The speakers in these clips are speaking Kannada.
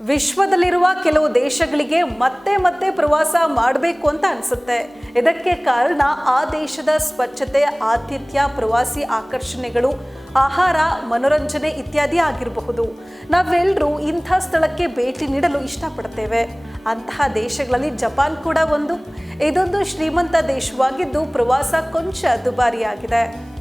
ವಿಶ್ವದಲ್ಲಿರುವ ಕೆಲವು ದೇಶಗಳಿಗೆ ಮತ್ತೆ ಮತ್ತೆ ಪ್ರವಾಸ ಮಾಡಬೇಕು ಅಂತ ಅನಿಸುತ್ತೆ. ಇದಕ್ಕೆ ಕಾರಣ ಆ ದೇಶದ ಸ್ವಚ್ಛತೆ, ಆತಿಥ್ಯ, ಪ್ರವಾಸಿ ಆಕರ್ಷಣೆಗಳು, ಆಹಾರ, ಮನೋರಂಜನೆ ಇತ್ಯಾದಿ ಆಗಿರಬಹುದು. ನಾವೆಲ್ಲರೂ ಇಂಥ ಸ್ಥಳಕ್ಕೆ ಭೇಟಿ ನೀಡಲು ಇಷ್ಟಪಡ್ತೇವೆ. ಅಂತಹ ದೇಶಗಳಲ್ಲಿ ಜಪಾನ್ ಕೂಡ ಒಂದು. ಇದೊಂದು ಶ್ರೀಮಂತ ದೇಶವಾಗಿದ್ದು ಪ್ರವಾಸ ಕೊಂಚ ದುಬಾರಿಯಾಗಿದೆ.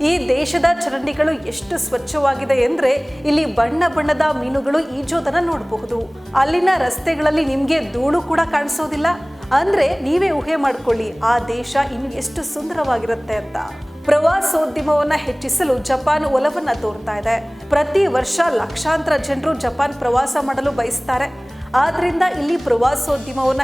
ಈ ದೇಶದ ಚರಂಡಿಗಳು ಎಷ್ಟು ಸ್ವಚ್ಛವಾಗಿದೆ ಎಂದ್ರೆ ಇಲ್ಲಿ ಬಣ್ಣ ಬಣ್ಣದ ಮೀನುಗಳು ಈಜೋದನ್ನ ನೋಡಬಹುದು. ಅಲ್ಲಿನ ರಸ್ತೆಗಳಲ್ಲಿ ನಿಮ್ಗೆ ಧೂಳು ಕೂಡ ಕಾಣಿಸೋದಿಲ್ಲ. ಅಂದ್ರೆ ನೀವೇ ಊಹೆ ಮಾಡ್ಕೊಳ್ಳಿ, ಆ ದೇಶ ಇನ್ನು ಎಷ್ಟು ಸುಂದರವಾಗಿರುತ್ತೆ ಅಂತ. ಪ್ರವಾಸೋದ್ಯಮವನ್ನ ಹೆಚ್ಚಿಸಲು ಜಪಾನ್ ಒಲವನ್ನ ತೋರ್ತಾ ಇದೆ. ಪ್ರತಿ ವರ್ಷ ಲಕ್ಷಾಂತರ ಜನರು ಜಪಾನ್ ಪ್ರವಾಸ ಮಾಡಲು ಬಯಸ್ತಾರೆ. ಆದ್ರಿಂದ ಇಲ್ಲಿ ಪ್ರವಾಸೋದ್ಯಮವನ್ನ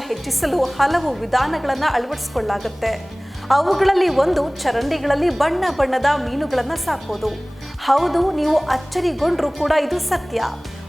ಹೆಚ್ಚಿಸಲು ಹಲವು ವಿಧಾನಗಳನ್ನ ಅಳವಡಿಸಿಕೊಳ್ಳಾಗುತ್ತೆ ಅವುಗಳಲ್ಲಿ ಒಂದು ಚರಂಡಿಗಳಲ್ಲಿ ಬಣ್ಣ ಬಣ್ಣದ ಮೀನುಗಳನ್ನು ಸಾಕೋದು. ಹೌದು, ನೀವು ಅಚ್ಚರಿಗೊಂಡ್ರೂ ಕೂಡ ಇದು ಸತ್ಯ.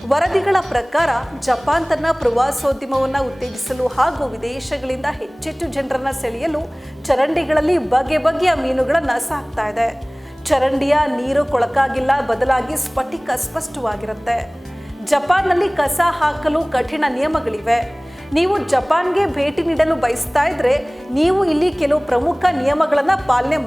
ವರದಿಗಳ ಪ್ರಕಾರ ಜಪಾನ್ ತನ್ನ ಪ್ರವಾಸೋದ್ಯಮವನ್ನು ಉತ್ತೇಜಿಸಲು ಹಾಗೂ ವಿದೇಶಗಳಿಂದ ಹೆಚ್ಚೆಚ್ಚು ಜನರನ್ನ ಸೆಳೆಯಲು ಚರಂಡಿಗಳಲ್ಲಿ ಬಗೆ ಬಗೆಯ ಮೀನುಗಳನ್ನು ಸಾಕ್ತಾ ಇದೆ. ಚರಂಡಿಯ ನೀರು ಕೊಳಕಾಗಿಲ್ಲ, ಬದಲಾಗಿ ಸ್ಫಟಿಕ ಸ್ಪಷ್ಟವಾಗಿರುತ್ತೆ. ಜಪಾನ್ನಲ್ಲಿ ಕಸ ಹಾಕಲು ಕಠಿಣ ನಿಯಮಗಳಿವೆ. ನೀವು ಜಪಾನ್ಗೆ ಭೇಟಿ ನೀಡಲು ಬಯಸ್ತಾ ಇದ್ರೆ ನೀವು ಇಲ್ಲಿ ಕೆಲವು ಪ್ರಮುಖ ನಿಯಮಗಳನ್ನು ಪಾಲನೆ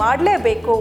ಮಾಡಲೇಬೇಕು.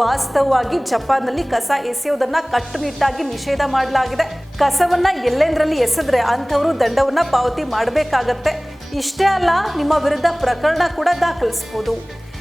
ವಾಸ್ತವವಾಗಿ ಜಪಾನ್ನಲ್ಲಿ ಕಸ ಎಸೆಯುವುದನ್ನು ಕಟ್ಟುನಿಟ್ಟಾಗಿ ನಿಷೇಧ ಮಾಡಲಾಗಿದೆ. ಕಸವನ್ನ ಎಲ್ಲೆಂದರಲ್ಲಿ ಎಸೆದ್ರೆ ಅಂಥವರು ದಂಡವನ್ನ ಪಾವತಿ ಮಾಡಬೇಕಾಗತ್ತೆ. ಇಷ್ಟೇ ಅಲ್ಲ, ನಿಮ್ಮ ವಿರುದ್ಧ ಪ್ರಕರಣ ಕೂಡ ದಾಖಲಿಸಬಹುದು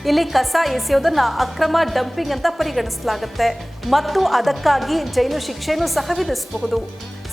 ಇಲ್ಲಿ ಕಸ ಎಸೆಯೋದನ್ನ ಅಕ್ರಮ ಡಂಪಿಂಗ್ ಅಂತ ಪರಿಗಣಿಸಲಾಗುತ್ತೆ. ಮತ್ತು ಅದಕ್ಕಾಗಿ ಜೈಲು ಶಿಕ್ಷೆಯನ್ನು ಸಹ ವಿಧಿಸಬಹುದು.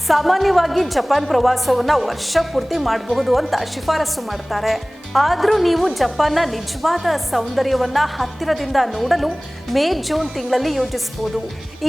ಸಾಮಾನ್ಯವಾಗಿ ಜಪಾನ್ ಪ್ರವಾಸವನ್ನು ವರ್ಷ ಪೂರ್ತಿ ಮಾಡಬಹುದು ಅಂತ ಶಿಫಾರಸು ಮಾಡ್ತಾರೆ. ಆದರೂ ನೀವು ಜಪಾನ್ನ ನಿಜವಾದ ಸೌಂದರ್ಯವನ್ನು ಹತ್ತಿರದಿಂದ ನೋಡಲು ಮೇ, ಜೂನ್ ತಿಂಗಳಲ್ಲಿ ಯೋಜಿಸಬಹುದು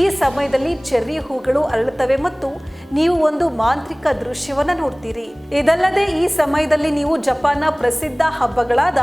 ಈ ಸಮಯದಲ್ಲಿ ಚೆರ್ರಿ ಹೂಗಳು ಅರಳುತ್ತವೆ ಮತ್ತು ನೀವು ಒಂದು ಮಾಂತ್ರಿಕ ದೃಶ್ಯವನ್ನು ನೋಡ್ತೀರಿ. ಇದಲ್ಲದೆ ಈ ಸಮಯದಲ್ಲಿ ನೀವು ಜಪಾನ್ನ ಪ್ರಸಿದ್ಧ ಹಬ್ಬಗಳಾದ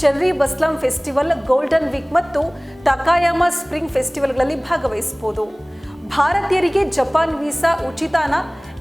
cherry blossom festival, golden week ಮತ್ತು ಟಕಾಯಾಮ ಸ್ಪ್ರಿಂಗ್ ಫೆಸ್ಟಿವಲ್ಗಳಲ್ಲಿ ಭಾಗವಹಿಸಬಹುದು ಭಾರತೀಯರಿಗೆ ಜಪಾನ್ ವೀಸಾ ಉಚಿತನ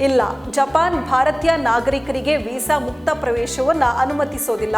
ಇಲ್ಲ. ಜಪಾನ್ ಭಾರತೀಯ ನಾಗರಿಕರಿಗೆ ವೀಸಾ ಮುಕ್ತ ಪ್ರವೇಶವನ್ನು ಅನುಮತಿಸೋದಿಲ್ಲ.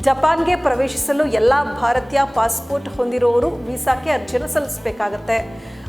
ಜಪಾನ್ಗೆ ಪ್ರವೇಶಿಸಲು ಎಲ್ಲ ಭಾರತೀಯ ಪಾಸ್ಪೋರ್ಟ್ ಹೊಂದಿರುವವರು ವೀಸಾಕ್ಕೆ ಅರ್ಜಿಯನ್ನು ಸಲ್ಲಿಸಬೇಕಾಗತ್ತೆ.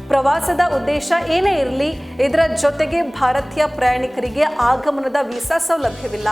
ಪ್ರವಾಸದ ಉದ್ದೇಶ ಏನೇ ಇರಲಿ, ಇದರ ಜೊತೆಗೆ ಭಾರತೀಯ ಪ್ರಯಾಣಿಕರಿಗೆ ಆಗಮನದ ವೀಸಾ ಸೌಲಭ್ಯವಿಲ್ಲ.